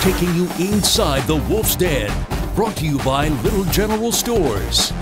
taking you inside the Wolf's Den. Brought to you by Little General Stores.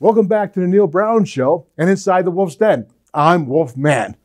Welcome back to the Neal Brown Show and Inside the Wolf's Den. I'm Wolf Man.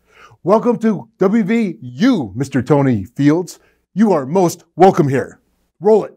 Welcome to WVU, Mr. Tony Fields. You are most welcome here. Roll it.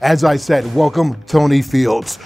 As I said, welcome Tony Fields.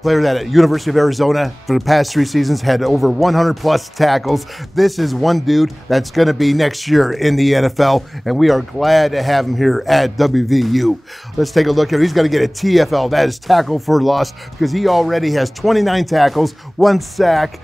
Player that at University of Arizona for the past three seasons had over 100 plus tackles. This is one dude that's going to be next year in the NFL, and we are glad to have him here at WVU. Let's take a look here. He's going to get a TFL, that is tackle for loss, because he already has 29 tackles, one sack,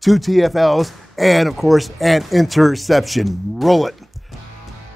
two TFLs, and of course, an interception. Roll it.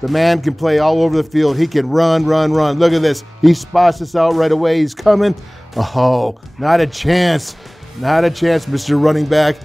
The man can play all over the field. He can run, run, run. Look at this. He spots us out right away. He's coming. Oh, not a chance. Not a chance, Mr. Running Back.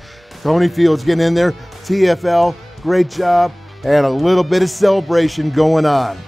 Tony Fields getting in there. TFL, great job. And a little bit of celebration going on.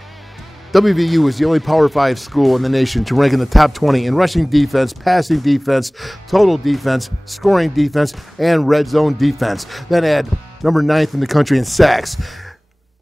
WVU is the only Power 5 school in the nation to rank in the top 20 in rushing defense, passing defense, total defense, scoring defense, and red zone defense. Then add number ninth in the country in sacks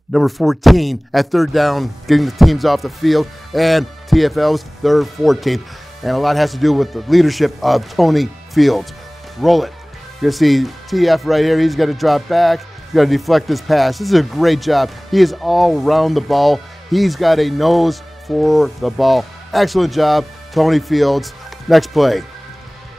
number 14 at third down, getting the teams off the field, and TFL's third 14th. And a lot has to do with the leadership of Tony Fields. Roll it. You see TF right here. He's got to drop back. He's got to deflect this pass. This is a great job. He is all around the ball. He's got a nose for the ball. Excellent job, Tony Fields. Next play.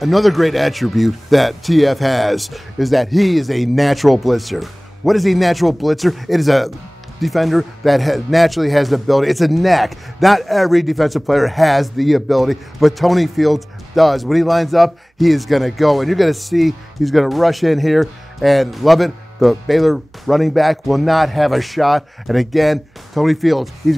Another great attribute that TF has is that he is a natural blitzer. What is a natural blitzer? It is a defender that has, naturally has the ability. It's a knack. Not every defensive player has the ability, but Tony Fields does. When he lines up, he is going to go. And you're going to see he's going to rush in here and love it. The Baylor running back will not have a shot. And again, Tony Fields, he's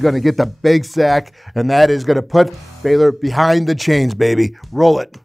going to get the big sack, and that is going to put Baylor behind the chains, baby. Roll it.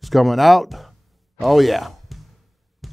He's coming out. Oh, yeah.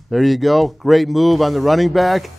There you go. Great move on the running back.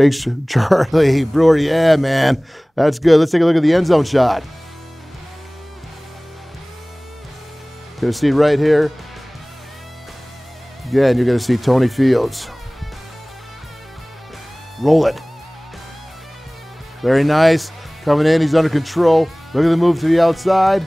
Thanks, Charlie Brewer. Yeah, man. That's good. Let's take a look at the end zone shot. To see right here. Again, you're going to see Tony Fields. Roll it. Very nice. Coming in, he's under control. Look at the move to the outside.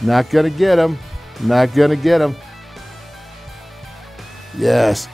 Not going to get him. Not going to get him. Yes.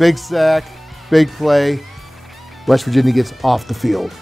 Big sack, big play. West Virginia gets off the field.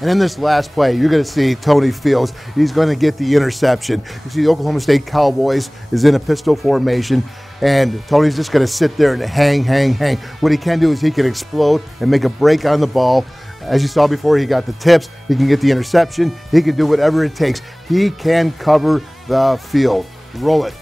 And in this last play, you're going to see Tony Fields. He's going to get the interception. You see, the Oklahoma State Cowboys is in a pistol formation, and Tony's just going to sit there and hang, hang, hang. What he can do is he can explode and make a break on the ball. As you saw before, he got the tips. He can get the interception. He can do whatever it takes. He can cover the field. Roll it.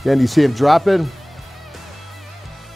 Again, you see him dropping.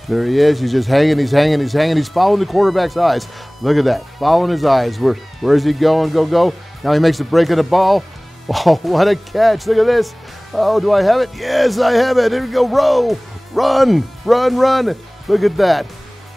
There he is. He's just hanging. He's hanging. He's hanging. He's following the quarterback's eyes. Look at that. Following his eyes. Where, where is he going? Go, go. Now he makes the break of the ball. Oh, what a catch. Look at this. Oh, do I have it? Yes, I have it. Here we go. Row. Run. Run, run. Look at that.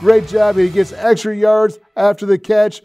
Great job. He gets extra yards after the catch.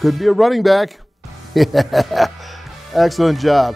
Could be a running back. Yeah. Excellent job.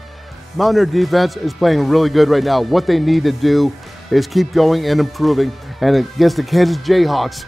Mountaineer defense is playing really good right now. What they need to do is keep going and improving. And against the Kansas Jayhawks,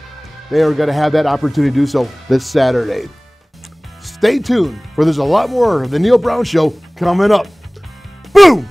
they are going to have that opportunity to do so this Saturday. Stay tuned, for there's a lot more of the Neal Brown Show coming up. Boom!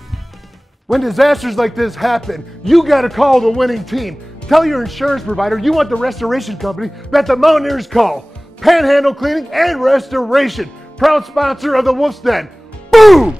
When disasters like this happen, you got to call the winning team. Tell your insurance provider you want the restoration company that the Mountaineers call. Panhandle Cleaning and Restoration, proud sponsor of the Wolf's Den. Boom!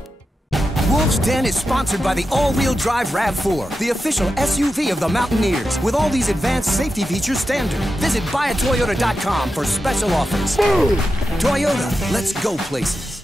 Wolf's Den is sponsored by the all-wheel drive RAV4, the official SUV of the Mountaineers, with all these advanced safety features standard. Visit buyatoyota.com for special offers. Toyota, let's go places.